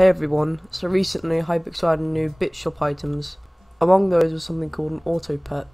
Hey everyone, so recently Hypixel added new bit shop items. Among those was something called an auto pet.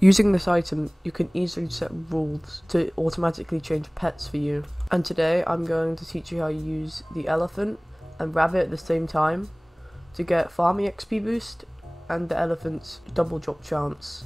Using this item, you can easily set rules to automatically change pets for you. And today I'm going to teach you how you use the elephant and rabbit at the same time to get farming XP boost and the elephant's double drop chance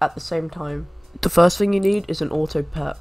at the same time. The first thing you need is an auto pet.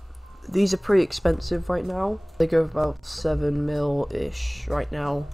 These are pretty expensive right now. They go about 7 mil ish right now.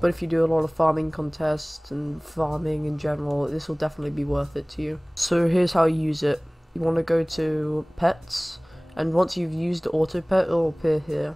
But if you do a lot of farming contests and farming in general, this will definitely be worth it to you. So here's how you use it. You want to go to pets, and once you've used the auto pet, it will appear here.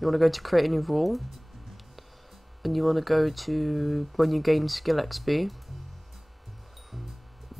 You want to go to create a new rule, and you want to go to when you gain skill XP,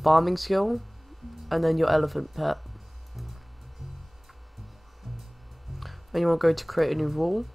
farming skill, and then your elephant pet. And you want to go to create a new rule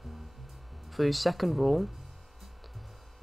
for your second rule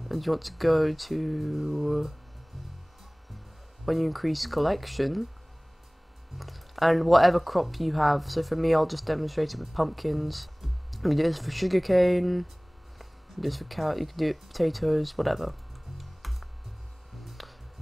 and you want to go to when you increase collection and whatever crop you have. So for me I'll just demonstrate it with pumpkins. You can do this for sugarcane this for carrot you can do it potatoes whatever.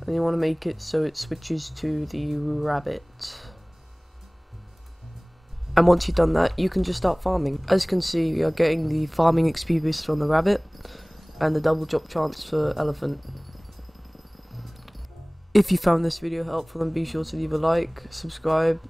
And you want to make it so it switches to the rabbit. And once you've done that you can just start farming. As you can see are getting the farming XP boost from the rabbit and the double drop chance for elephant. If you found this video helpful then be sure to leave a like, subscribe,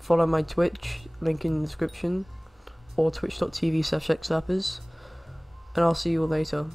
follow my Twitch, link in the description, or twitch.tv slash and I'll see you all later.